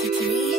to three.